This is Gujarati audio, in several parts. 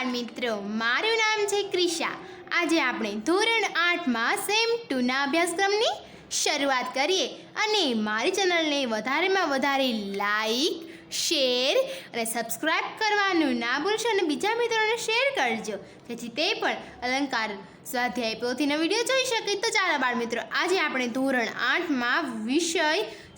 બાળ મિત્રો, મારું નામ છે ક્રિશા. આજે આપણે ધોરણ આઠમાં સેમ ટુના અભ્યાસક્રમની શરૂઆત કરીએ અને મારી ચેનલને વધારેમાં વધારે લાઈક, શેર અને સબસ્ક્રાઈબ કરવાનું ના ભૂલશો અને બીજા મિત્રોને શેર કરજો. જેથી તે પણ અલંકાર સ્વાધ્યાય પોથીનો વીડિયો જોઈ શકે. તો ચાલો બાળ મિત્રો, આજે આપણે ધોરણ આઠમાં વિષય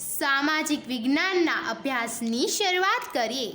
સામાજિક વિજ્ઞાનના અભ્યાસની શરૂઆત કરીએ.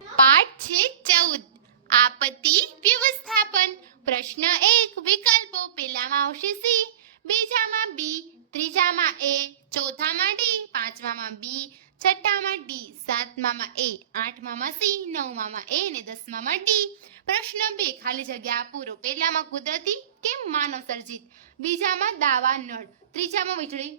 પાઠ છે ચૌદ. આપત્તિ વ્યવસ્થાપન. પ્રશ્ન એક, વિકલ્પો પહેલામાં આવશે સી. બીજામાં બી, ત્રીજામાં એ, ચોથામાં ડી, પાંચમામાં બી, છઠ્ઠામાં ડી, સાતમામાં એ, આઠમામાં સી, નવમામાં એ અને દસમામાં ડી. પ્રશ્ન બે, ખાલી જગ્યા પૂરો. પહેલામાં કુદરતી કે માનવ સર્જિત? બીજામાં દાવા નળ. ત્રીજામાં વીજળી.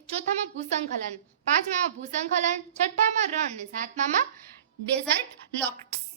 ચોથામાં ભૂસંખલન પાંચમામાં ભૂસંખલન છઠ્ઠામાં રણ. સાતમામાં ડેઝર્ટ લોક્ટ્સ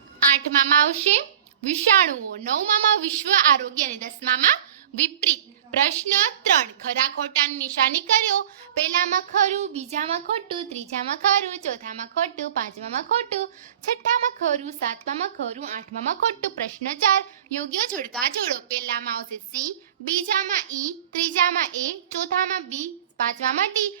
આઠમામાં આવશે. વિષાણુઓ નવમામાં વિશ્વ આરોગ્ય અને દસમામાં વિપરીત. પ્રશ્ન ત્રણ, ખરા ખોટાની નિશાની કર્યો. પહેલામાં ખરું, બીજામાં ખોટું, ત્રીજામાં ખરું, ચોથામાં ખોટું, પાંચમામાં ખોટું, છઠ્ઠામાં ખરું, સાતમામાં ખરું, આઠમામાં ખોટું. પ્રશ્ન ચાર, યોગ્ય જોડકા જોડો. પહેલામાં આવશે સી, બીજામાં ઈ, ત્રીજામાં એ, ચોથામાં બી, પાંચમામાં ડી.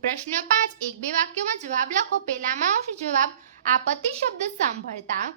પ્રશ્ન પાંચ, એક બે વાક્યોમાં જવાબ લખો. પહેલામાં આવશે જવાબ આપત્તિ શબ્દ સાંભળતા.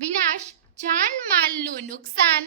વિનાશ, જાન માલનું નુકસાન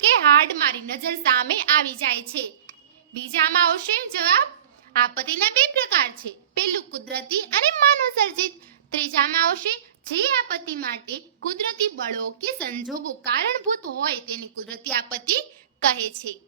કે હાડ મારી નજર સામે આવી જાય છે? બીજામાં આવશે જવાબ, આપત્તિના બે પ્રકાર છે. પેલું કુદરતી અને માનવ સર્જિત ત્રીજામાં આવશે જે આપત્તિ માટે કુદરતી બળો કે સંજોગો કારણભૂત હોય તેને કુદરતી આપત્તિ કહે છે.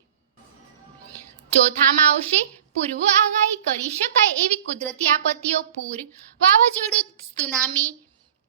ચોથામાં આવશે, પૂર્વ આગાહી કરી શકાય એવી કુદરતી આપત્તિઓ પૂર, વાવાઝોડું, સુનામી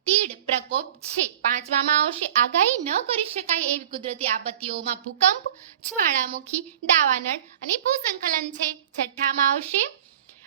તીડ પ્રકોપ છે. પાંચમામાં આવશે, આગાહી ન કરી શકાય એવી કુદરતી આપત્તિઓમાં ભૂકંપ, જ્વાળામુખી, દાવાનળ અને ભૂસંકલન છે. છઠ્ઠામાં આવશે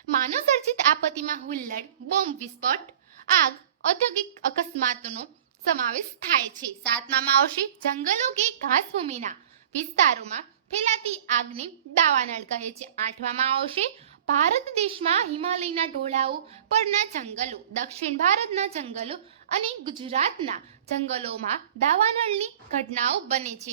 માનવ સર્જિત આપત્તિમાં હુલ્લડ, બોમ્બ વિસ્ફોટ, આગ, ઔદ્યોગિક અકસ્માતોનો સમાવેશ થાય છે. સાતમામાં આવશે, જંગલો કે ઘાસભૂમિના વિસ્તારોમાં ફેલાતી આગને દાવાનળ કહે છે. આઠમામાં આવશે, ભારત દેશમાં હિમાલયના ઢોળાવો પરના જંગલો, દક્ષિણ ભારતના જંગલો અને ગુજરાતના જંગલોમાં દાવાનળની ઘટનાઓ બને છે.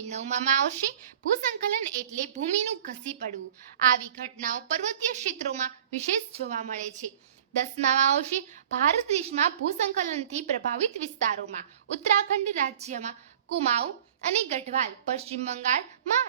નવમામાં આવશે ભૂસંકલન એટલે ભૂમિનું ઘસી પડવું. આવી ઘટનાઓ પર્વતીય ક્ષેત્રોમાં વિશેષ જોવા મળે છે. દસમામાં આવશે ભારત દેશમાં ભૂસંકલનથી પ્રભાવિત વિસ્તારોમાં. ઉત્તરાખંડ રાજ્યમાં કુમાઉ અને ગઢવાલ, પશ્ચિમ બંગાળમાં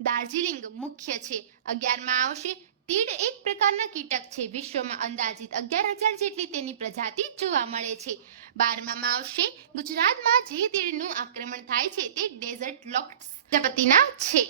દાર્જિલિંગ મુખ્ય છે. અગિયારમાં આવશે તીડ એક પ્રકારના કીટક છે. વિશ્વમાં અંદાજિત અગિયાર હજાર જેટલી તેની પ્રજાતિ જોવા મળે છે. બારમામાં આવશે. ગુજરાતમાં જે તીડનું આક્રમણ થાય છે તે ડેઝર્ટ લોક્ટ્સ પ્રજાપતિના છે.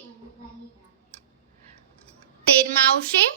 તેરમાં આવશે.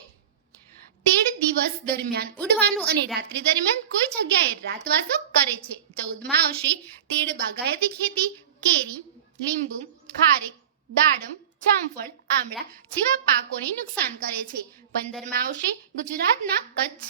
તેર દિવસ દરમિયાન ઉડવાનું અને રાત્રિ દરમિયાન કોઈ જગ્યાએ રાતવાસો કરે છે. ચૌદમાં આવશે તેડ બાગાયતી ખેતી, કેરી, લીંબુ, ખારેક, દાડમ, જામફળ, આમળા જેવા પાકોને નુકસાન કરે છે. પંદરમાં આવશે ગુજરાતના કચ્છ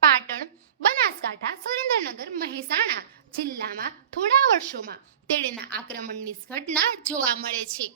પાટણ બનાસકાંઠા, સુરેન્દ્રનગર, મહેસાણા જિલ્લામાં થોડા વર્ષોમાં તેડેના આક્રમણની ઘટના જોવા મળે છે.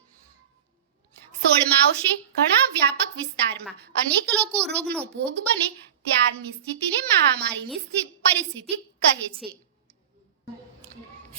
સોળમાં આવશે ઘણા વ્યાપક વિસ્તારમાં અનેક લોકો રોગનો ભોગ બને ત્યારની સ્થિતિને મહામારીની સ્થિ- પરિસ્થિતિ કહે છે.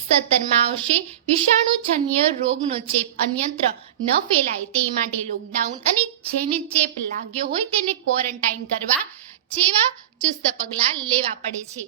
સત્તરમાં આવશે વિષાણુજન્ય રોગનો ચેપ, અન્યત્ર ન ફેલાય તે માટે લોકડાઉન અને જેને ચેપ લાગ્યો હોય તેને ક્વોરન્ટાઇન કરવા જેવા ચુસ્ત પગલાં લેવા પડે છે.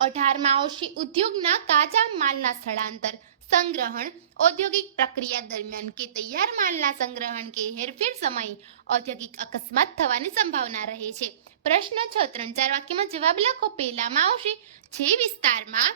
અઢારમાં આવશે ઉદ્યોગના કાચા માલના સ્થળાંતર, સંગ્રહણ, ઔદ્યોગિક પ્રક્રિયા દરમિયાન કે તૈયાર માલના સંગ્રહણ કે હેરફેર સમયે ઔદ્યોગિક અકસ્માત થવાની સંભાવના રહે છે. પ્રશ્ન છ, ત્રણ, ચાર વાક્યમાં જવાબ લખો. પહેલામાં આવશે જે વિસ્તારમાં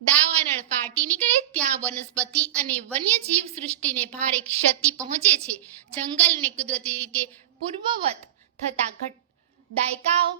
દાવાનળ ફાટી નીકળે ત્યાં વનસ્પતિ અને વન્યજીવ સૃષ્ટિને ભારે ક્ષતિ પહોંચે છે. જંગલને કુદરતી રીતે પૂર્વવત થતા ઘટ દાયકાઓ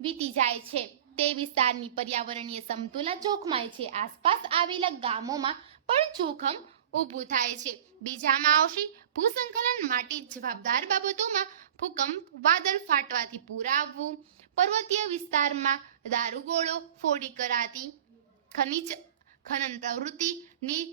વીતી જાય છે. તે વિસ્તારની પર્યાવરણીય સમતુલા જોખમાય છે. આસપાસ આવેલા ગામોમાં પણ જોખમ ઊભું થાય છે. બીજામાં આવશે ભૂસંકલન માટે જવાબદાર બાબતોમાં ભૂકંપ, વાદળ ફાટવાથી પૂર આવવું, પર્વતીય વિસ્તારમાં દારૂગોળો, ફોડી કરાતી, ખનિજ, ખનન પ્રવૃત્તિની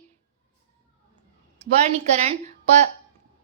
વર્ણીકરણ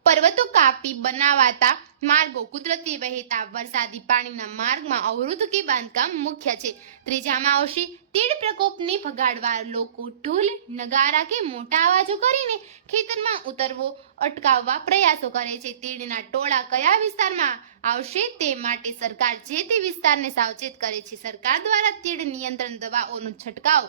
પર્વતો કાપી બનાવાતા માર્ગો કુદરતી વહેતા વરસાદી પાણીના માર્ગમાં અવરોધ કે બાંધકામ મુખ્ય છે. ત્રીજામાં આવશે તીડ પ્રકોપને ભગાડવા લોકો ઢોલ, નગારા કે મોટા અવાજો કરીને ખેતરમાં ઉતરવો, અટકાવવા પ્રયાસો કરે છે. તીડના ટોળા કયા વિસ્તારમાં આવશે તે માટે સરકાર જે તે વિસ્તારને સાવચેત કરે છે. સરકાર દ્વારા તીડ નિયંત્રણ દવાઓનો છંટકાવ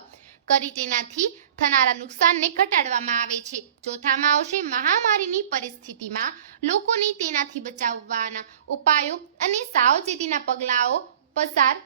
કરી તેનાથી થનારા નુકસાનને ઘટાડવામાં આવે છે. ચોથામાં આવશે મહામારીની પરિસ્થિતિમાં લોકોને તેનાથી બચાવવાના ઉપાયો અને સાવચેતીના પગલાઓ પસાર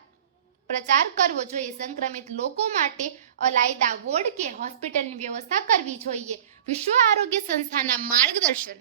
પ્રચાર કરવો જોઈએ. સંક્રમિત લોકો માટે અલાયદા વોર્ડ કે હોસ્પિટલની વ્યવસ્થા કરવી જોઈએ. વિશ્વ આરોગ્ય સંસ્થાના માર્ગદર્શન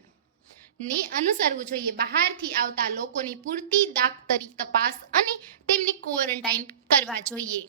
ને અનુસરવું જોઈએ. બહારથી આવતા લોકોની પૂરતી દાખતરી તપાસ અને તેમને ક્વોરન્ટાઇન કરવા જોઈએ.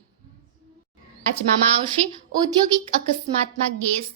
આજમાં આવશે. ઔદ્યોગિક અકસ્માતમાં ગેસ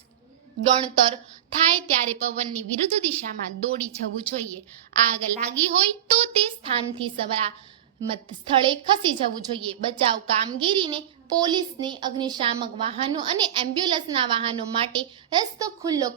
ગણતર થાય ત્યારે પવનની વિરુદ્ધ દિશામાં દોડી જવું જોઈએ. આગ લાગી હોય તો તે સ્થાનથી સલામત સ્થળે ખસી જવું જોઈએ. બચાવ કામગીરીને પોલીસની અગ્નિશામક વાહનો અને એમ્બ્યુલન્સના વાહનો માટે રસ્તો ખુલ્લો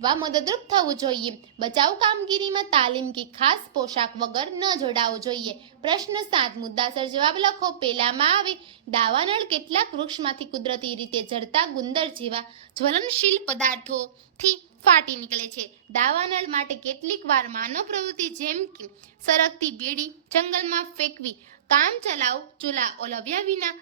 કરાવવા મદદરૂપ થવું જોઈએ. બચાવ કામગીરીમાં તાલીમ કે ખાસ પોશાક વગર ન જોડાવું જોઈએ. પ્રશ્ન સાત, મુદ્દાસર જવાબ લખો. પેલામાં આવે, દાવાનળ કેટલાક વૃક્ષમાંથી કુદરતી રીતે જડતા ગુંદર જેવા જ્વલનશીલ પદાર્થોથી ફાટી નીકળે છે. દાવાનળ માટે કેટલીક વાર માનવ પ્રવૃત્તિ જેમ કે સરકતી બેડી જંગલમાં ફેંકવી, કામ ચલાવ, ચૂલા ઓલવ્યા વિના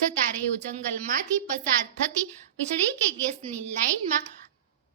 જતા રહેવું જંગલમાંથી પસાર થતી વીજળી કે ગેસની લાઇનમાં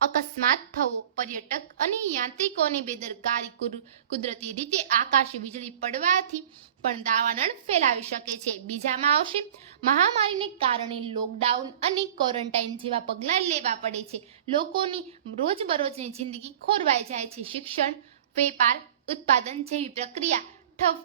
અકસ્માત થવો, પર્યટક અને યાંત્રિકોને બેદરકારી કુર- કુદરતી રીતે આકાશ વીજળી પડવાથી પણ દાવાનળ ફેલાવી શકે છે. બીજામાં આવશે, મહામારીને કારણે લોકડાઉન અને ક્વોરન્ટાઇન જેવા પગલાં લેવા પડે છે. લોકોની રોજબરોજની જિંદગી ખોરવાઈ જાય છે. શિક્ષણ, વેપાર, ઉત્પાદન જેવી પ્રક્રિયા ઠપ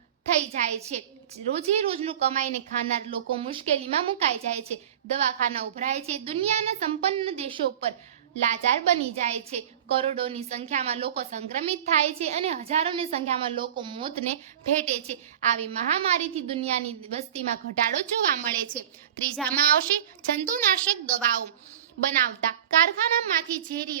થઈ જાય છે. રોજે રોજનું કમાઈને ખાનાર લોકો મુશ્કેલીમાં મુકાઈ જાય છે. દવાખાના ઉભરાય છે. દુનિયાના સંપન્ન દેશો પર લાચાર બની જાય છે. કરોડોની સંખ્યામાં લોકો સંક્રમિત થાય છે અને હજારોની સંખ્યામાં લોકો મોતને ભેટે છે. આવી મહામારીથી દુનિયાની વસ્તીમાં ઘટાડો જોવા મળે છે. ત્રીજામાં આવશે જંતુનાશક દવાઓ. બનાવતા કારખાનામાંથી ઝેરી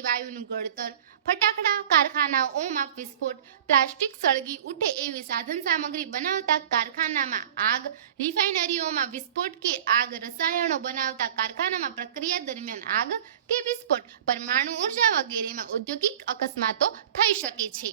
વાયુનું ગળતર ફટાકડા, કારખાનાઓમાં વિસ્ફોટ, પ્લાસ્ટિક સળગી ઉઠે એવી સાધન સામગ્રી બનાવતા કારખાનામાં આગ, રિફાઇનરીઓમાં વિસ્ફોટ કે આગ, રસાયણો બનાવતા કારખાનામાં પ્રક્રિયા દરમિયાન આગ કે વિસ્ફોટ, પરમાણુ ઊર્જા વગેરેમાં ઔદ્યોગિક અકસ્માતો થઈ શકે છે.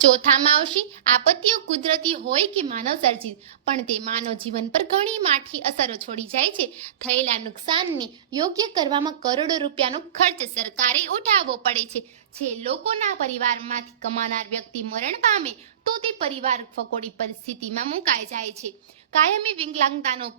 ચોથામાં આવશે, આપત્તિઓ કુદરતી હોય કે માનવ સર્જિત, પણ તે માનવ જીવન પર ઘણી માઠી અસરો છોડી જાય છે. થયેલા નુકસાનને યોગ્ય કરવામાં કરોડો રૂપિયાનો ખર્ચ સરકારે ઉઠાવવો પડે છે. જે લોકોના પરિવારમાંથી કમાનાર વ્યક્તિ મરણ પામે, તો તે પરિવાર ફકોડી પરિસ્થિતિમાં મુકાઈ જાય છે. કાયમી વિકલાંગતાનો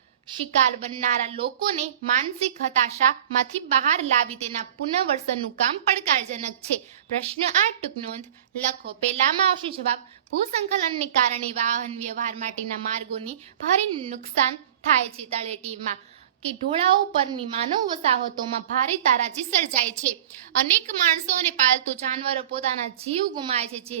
શિકાર બનનારા લોકોને માનસિક હતાશામાંથી બહાર લાવી તેના પુનર્વસનનું કામ પડકારજનક છે. પ્રશ્ન આઠ ટૂંક નોંધ, લખો પહેલામાં આવશે જવાબ. ભૂસંકલનને કારણે વાહન વ્યવહાર માટેના માર્ગોની ભારે નુકસાન થાય છે તળેટીમાં. કે ઢોળાવો પરની માનવ વસાહતોમાં ભારે તારાજી સર્જાય છે. અનેક માણસો અને પાલતુ જાનવરો પોતાના જીવ ગુમાવે છે. જે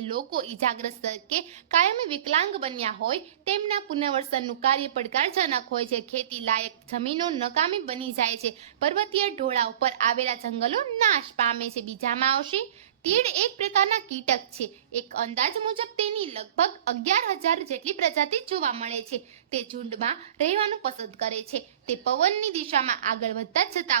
લોકો ઈજાગ્રસ્ત કે કાયમી વિકલાંગ બન્યા હોય તેમના પુનર્વસનનું કાર્ય પડકારજનક હોય છે. ખેતી લાયક જમીનો નકામી બની જાય છે. પર્વતીય ઢોળાવ પર આવેલા જંગલો નાશ પામે છે. બીજામાં આવશે તીડ એક પ્રકારના કીટક છે. એક અંદાજ મુજબ તેની લગભગ અગિયાર હજાર જેટલી પ્રજાતિ જોવા મળે છે. તે ઝુંડમાં રહેવાનું પસંદ કરે છે. તે પવનની દિશામાં આગળ વધતા જતા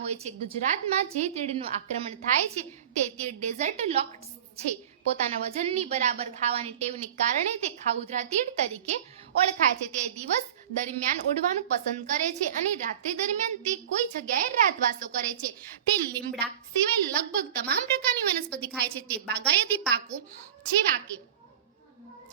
હોય છે. ગુજરાતમાં જે તીડનું આક્રમણ થાય છે, તે તીડ ડેઝર્ટ લોક્સ છે. પોતાના વજનની બરાબર ખાવાની ટેવને કારણે તે ખાઉધરા તીડ તરીકે ઓળખાય છે. તે દિવસ દરમિયાન ઉડવાનું પસંદ કરે છે અને રાત્રિ દરમિયાન તે કોઈ જગ્યાએ રાતવાસો કરે છે. તે લીમડા સિવાય લગભગ તમામ પ્રકારની વનસ્પતિ ખાય છે. તે બાગાયતી પાકો જેવા કે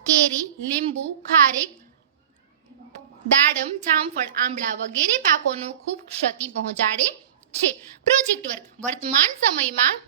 કેરી, લીંબુ, ખારેક, દાડમ, જામફળ, આંબળા વગેરે પાકોનો ખૂબ ક્ષતિ પહોંચાડે છે. પ્રોજેક્ટ વર્ક વર્તમાન સમયમાં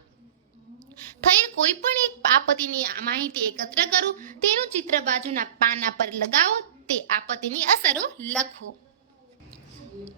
થયેલ કોઈ પણ એક આપત્તિની માહિતી એકત્ર કરો. તેનું ચિત્ર બાજુના પાના પર લગાવો. તે આપત્તિની અસરો લખો.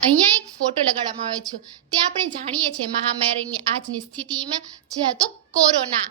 અહીંયા એક ફોટો લગાડવામાં આવ્યો છે. ત્યાં આપણે જાણીએ છીએ મહામારીની આજની સ્થિતિમાં, જે હતો કોરોના.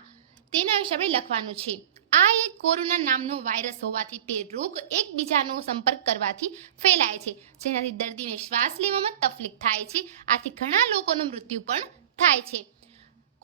તેના વિશે આપણે લખવાનું છે. આ એક કોરોના નામનો વાયરસ હોવાથી તે રોગ એકબીજાનો સંપર્ક કરવાથી ફેલાય છે. જેનાથી દર્દીને શ્વાસ લેવામાં તકલીફ થાય છે. આથી ઘણા લોકોનું મૃત્યુ પણ થાય છે.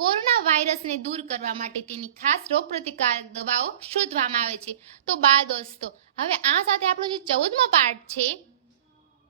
કોરોના વાયરસને દૂર કરવા માટે તેની ખાસ રોગપ્રતિકારક દવાઓ શોધવામાં આવે છે. તો બાળ દોસ્તો, હવે આ સાથે આપણો જે ચૌદમો પાર્ટ છે,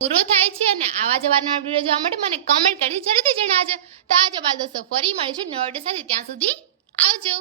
પૂરો થાય છે અને આવા જવાના વીડિયો જોવા માટે મને કમેન્ટ કરી જરૂરથી જણાવજો. તો આજે બાળ દોસ્તો ફરી મળીશું નવા સાથે. ત્યાં સુધી આવજો.